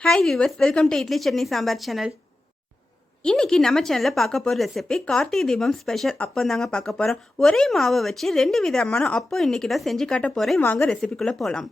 Hi viewers welcome to idli chutney sambar channel இன்றைக்கி நம்ம சேனலில் பார்க்க போகிற ரெசிபி கார்த்திகை தீபம் ஸ்பெஷல் அப்பம் தாங்க பார்க்க போகிறோம் ஒரே மாவை வச்சு ரெண்டு விதமான அப்பம் இன்றைக்கி நான் செஞ்சு காட்ட போகிறேன் வாங்க ரெசிபிக்குள்ளே போகலாம்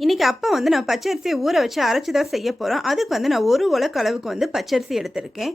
இன்னைக்கு அப்பம் வந்து நான் பச்சரிசியை ஊற வச்சு அரைச்சி தான் செய்ய போகிறோம் அதுக்கு வந்து நான் ஒரு உலக அளவுக்கு வந்து பச்சரிசி எடுத்திருக்கேன்.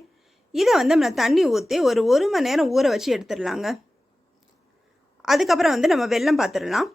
இதை வந்து நம்ம தண்ணி ஊற்றி ஒரு ஒரு மணி நேரம் ஊற வச்சு எடுத்துடலாங்க. அதுக்கப்புறம் வந்து நம்ம வெள்ளம் பார்த்துடலாம்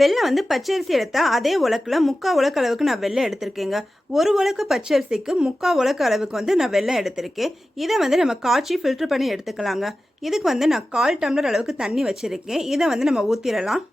வெள்ளம் வந்து பச்சரிசி எடுத்தால் அதே உலக்கில் முக்கால் உலக அளவுக்கு நான் வெள்ளம் எடுத்திருக்கேங்க. ஒரு உலக்கு பச்சரிசிக்கு முக்கால் உலக அளவுக்கு வந்து நான் வெள்ளம் எடுத்திருக்கேன். இதை வந்து நம்ம காய்ச்சி ஃபில்ட்ரு பண்ணி எடுத்துக்கலாங்க. இதுக்கு வந்து நான் கால் டம்ளர் அளவுக்கு தண்ணி வச்சுருக்கேன். இதை வந்து நம்ம ஊற்றிடலாம்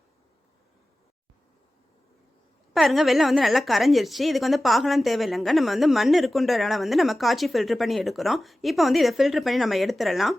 பாருங்கள் வெள்ளம் வந்து நல்லா கரைஞ்சிருச்சு. இதுக்கு வந்து பாகலாம் தேவையில்லைங்க. நம்ம வந்து மண் இருக்குன்றனால வந்து நம்ம காய்ச்சி ஃபில்ட்ரு பண்ணி எடுக்கிறோம். இப்போ வந்து இதை ஃபில்ட்ரு பண்ணி நம்ம எடுத்துடலாம்.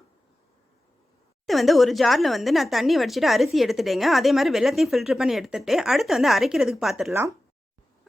அடுத்து வந்து ஒரு ஜாரில் வந்து நான் தண்ணி வடிச்சிட்டு அரிசி எடுத்துட்டேங்க. அதே மாதிரி வெள்ளத்தையும் ஃபில்ட்ரு பண்ணி எடுத்துகிட்டு அடுத்து வந்து அரைக்கிறதுக்கு பார்த்துடலாம்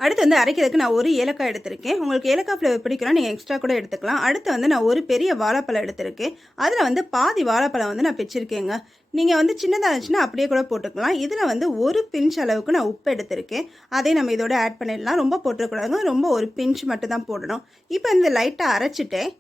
அடுத்து வந்து அரைக்கிறதுக்கு நான் ஒரு ஏலக்காய் எடுத்திருக்கேன். உங்களுக்கு ஏலக்காய் ஃப்ளேவர் பிடிக்கலாம் நீங்கள் எக்ஸ்ட்ரா கூட எடுத்துக்கலாம். அடுத்து வந்து நான் ஒரு பெரிய வாழைப்பழம் எடுத்திருக்கேன். அதில் வந்து பாதி வாழைப்பழம் வந்து நான் பிச்சிருக்கேங்க. நீங்கள் வந்து சின்னதாக இருந்துச்சுன்னா அப்படியே கூட போட்டுக்கலாம். இதில் வந்து ஒரு பிஞ்ச் அளவுக்கு நான் உப்பு எடுத்திருக்கேன். அதே நம்ம இதோட ஆட் பண்ணிடலாம். ரொம்ப போட்டுக்கூடாதுங்க ரொம்ப ஒரு பிஞ்ச் மட்டும் தான் போடணும். இப்போ இந்த லைட்டாக அரைச்சிட்டேன்.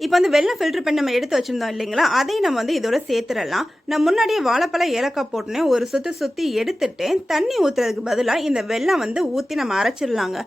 இப்போ வந்து வெள்ளம் ஃபில்டர் பண்ணி நம்ம எடுத்து வச்சுருந்தோம் இல்லைங்களா? அதையும் நம்ம வந்து இதோட சேர்த்துடலாம். நான் முன்னாடியே வாழைப்பழம் ஏலக்காய் போட்டுனே ஒரு சுற்றி சுற்றி எடுத்துட்டு தண்ணி ஊற்றுறதுக்கு பதிலாக இந்த வெள்ளம் வந்து ஊற்றி நம்ம அரைச்சிடலாங்க.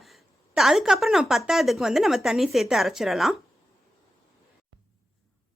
அதுக்கப்புறம் நம்ம பத்தாததுக்கு வந்து நம்ம தண்ணி சேர்த்து அரைச்சிடலாம்.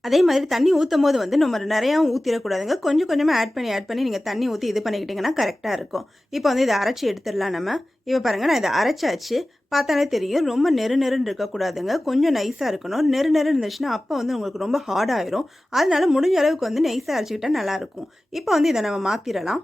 அதே மாதிரி தண்ணி ஊற்றும் போது வந்து நம்ம நிறையாவும் ஊற்றிடக்கூடாதுங்க கொஞ்சம் கொஞ்சமாக ஆட் பண்ணி ஆட் பண்ணி நீங்கள் தண்ணி ஊற்றி இது பண்ணிக்கிட்டிங்கன்னா கரெக்டாக இருக்கும். இப்போ வந்து இதை அரைச்சி எடுத்துடலாம் நம்ம. இப்போ பாருங்கள் நான் இதை அரைச்சாச்சு. பார்த்தாலே தெரியும் ரொம்ப நெரு நெருன்னு இருக்கக்கூடாதுங்க. கொஞ்சம் நைஸாக இருக்கணும். நெரு நெரு இருந்துச்சுன்னா அப்போ வந்து உங்களுக்கு ரொம்ப ஹார்டாயிரும் அதனால முடிஞ்ச அளவுக்கு வந்து நைஸாக அரைச்சிக்கிட்டால் நல்லாயிருக்கும் இப்போ வந்து இதை நம்ம மாற்றிடலாம்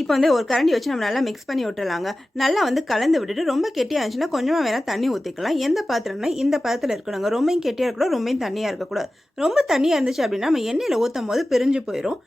இப்போ வந்து ஒரு கரண்டி வச்சு நம்ம நல்லா மிக்ஸ் பண்ணி விட்டுறலாங்க. நல்லா வந்து கலந்து விட்டுட்டு ரொம்ப கெட்டியாக இருந்துச்சுன்னா கொஞ்சமாக வேணால் தண்ணி ஊற்றிக்கலாம் எந்த பாத்திரம்னா இந்த பாத்திரத்தில் இருக்கணுங்க. ரொம்பவும் கெட்டியாக இருக்கக்கூடாது ரொம்பவும் தண்ணியாக இருக்கக்கூடாது. ரொம்ப தண்ணியாக இருந்துச்சு அப்படின்னா நம்ம எண்ணெயில் ஊற்றும் போது பிரிஞ்சு போயிடும்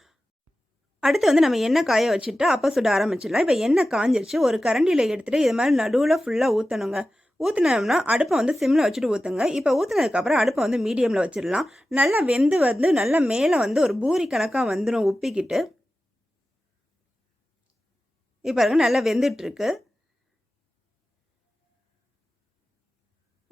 அடுத்து வந்து நம்ம எண்ணெய் காய வச்சுட்டு அப்போ சுட ஆரம்பிச்சிடலாம். இப்போ எண்ணெய் காஞ்சிருச்சு. ஒரு கரண்டியில் எடுத்துகிட்டு இது மாதிரி நடுவில் ஃபுல்லாக ஊற்றணுங்க ஊற்றினோம்னா அடுப்பை வந்து சிம்மில் வச்சுட்டு ஊற்றுங்க இப்போ ஊற்றுனதுக்கப்புறம் அடுப்பை வந்து மீடியமில் வச்சிடலாம். நல்லா வெந்து வந்து நல்லா மேலே வந்து ஒரு பூரி கணக்காக வந்துடும் உப்பிக்கிட்டு. இப்போ பாருங்க நல்லா வெந்துட்டுருக்கு.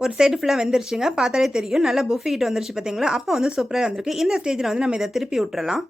ஒரு சைடு ஃபுல்லாக வெந்துருச்சுங்க. பார்த்தாலே தெரியும். நல்லா புஃபிக்கிட்டு வந்துருச்சு பார்த்தீங்களா அப்போ வந்து சூப்பராக வந்திருக்கு. இந்த ஸ்டேஜில் வந்து நம்ம இதை திருப்பி விட்டுறலாம்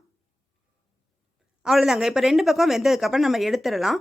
அவ்வளோதாங்க இப்போ ரெண்டு பக்கம் வெந்ததுக்கப்புறம் நம்ம எடுத்துடலாம்.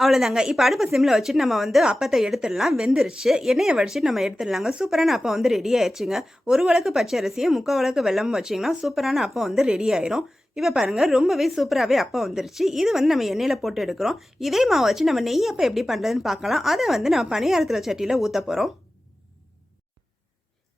அவ்வளோதாங்க இப்போ அடுப்பு சிம்மில் வச்சுட்டு நம்ம வந்து அப்பத்தை எடுத்துடலாம். வெந்துருச்சு. எண்ணெயை வடிச்சுட்டு நம்ம எடுத்துடலாங்க. சூப்பரான அப்போ வந்து ரெடி ஆயிடுச்சுங்க. ஒரு வழக்கு பச்சை அரிசியும் முக்கால் வழக்கு வெள்ளமும் வச்சிங்கன்னா சூப்பரான அப்போ வந்து ரெடி ஆயிரும். இப்போ பாருங்கள் ரொம்பவே சூப்பராகவே அப்போ வந்துருச்சு. இது வந்து நம்ம எண்ணெயில் போட்டு எடுக்கிறோம். இதே மாவு வச்சு நம்ம நெய் அப்போ எப்படி பண்ணுறதுன்னு பார்க்கலாம். அதை வந்து நம்ம பனியாரத்தில் சட்டியில் ஊற்ற போகிறோம்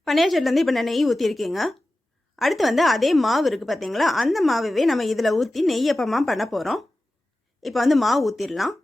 பனியார சட்டிலேருந்து இப்போ நான் நெய் ஊற்றிருக்கேங்க அடுத்து வந்து அதே மாவு இருக்குது பார்த்தீங்களா அந்த மாவுவே நம்ம இதில் ஊற்றி நெய் அப்பமாக பண்ண போகிறோம் இப்போ வந்து மாவு ஊற்றிடலாம்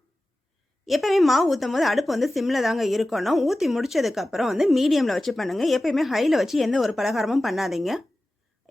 எப்போயுமே மாவு ஊற்றும் போது அடுப்பு வந்து சிம்மில் தாங்க இருக்கணும். ஊற்றி முடிச்சதுக்கப்புறம் வந்து மீடியமில் வச்சு பண்ணுங்கள் எப்போயுமே ஹையில் வச்சு எந்த ஒரு பலகாரமும் பண்ணாதீங்க.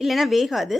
இல்லைன்னா வேகாது.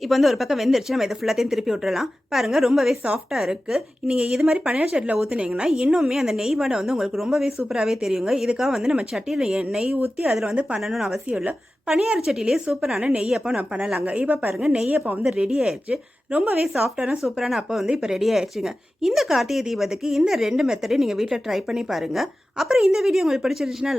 இப்போ வந்து ஒரு பக்கம் வெந்துருச்சு நம்ம இதை ஃபுல்லாத்தையும் திருப்பி விட்டுறலாம். பாருங்கள் ரொம்பவே சாஃப்ட்டாக இருக்குது நீங்கள் இது மாதிரி பனியார் சட்டியில் ஊற்றுனீங்கன்னா இன்னுமே அந்த நெய் வடை வந்து உங்களுக்கு ரொம்பவே சூப்பராகவே தெரியுங்க. இதுக்காக வந்து நம்ம சட்டியில் நெய் ஊற்றி அதில் வந்து பண்ணணும்னு அவசியம் இல்லை. பனியார் சட்டிலேயே சூப்பரான நெய்யப்பம் நான் பண்ணலாங்க. இப்போ பாருங்கள் நெய்யப்பம் வந்து ரெடி ஆயிடுச்சு ரொம்பவே சாஃப்டான சூப்பரான அப்போ வந்து இப்போ ரெடி ஆயிடுச்சுங்க இந்த கார்த்திகை தீபத்துக்கு இந்த ரெண்டு மெத்தடையும் நீங்கள் வீட்டில் ட்ரை பண்ணி பாருங்கள் அப்புறம் இந்த வீடியோ உங்களுக்கு பிடிச்சிருந்துச்சுன்னா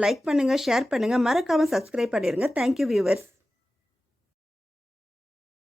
லைக் பண்ணுங்கள் ஷேர் பண்ணுங்கள் மறக்காமல் சப்ஸ்கிரைப் பண்ணிடுங்க தேங்க்யூ வியூவர்ஸ்